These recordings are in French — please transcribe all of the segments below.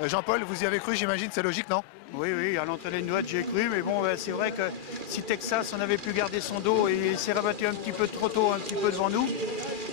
Euh, Jean-Paul, vous y avez cru, j'imagine, c'est logique, non? Oui, oui, à l'entraînement de Nouette, j'ai cru, mais bon, c'est vrai que si Texas on avait pu garder son dos et il s'est rabattu un petit peu trop tôt, un petit peu devant nous,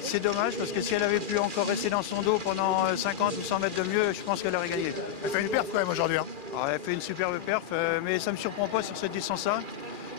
c'est dommage parce que si elle avait pu encore rester dans son dos pendant euh, 50 ou 100 mètres de mieux, je pense qu'elle aurait gagné. Elle fait une perf quand même aujourd'hui. hein. Ah, elle fait une superbe perf, euh, mais ça ne me surprend pas sur cette distance-là.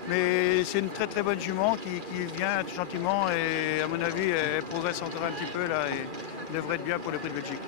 Mais c'est une très très bonne jument qui, qui vient gentiment et à mon avis elle progresse encore un petit peu là et devrait être bien pour le prix de Belgique.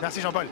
Merci Jean-Paul.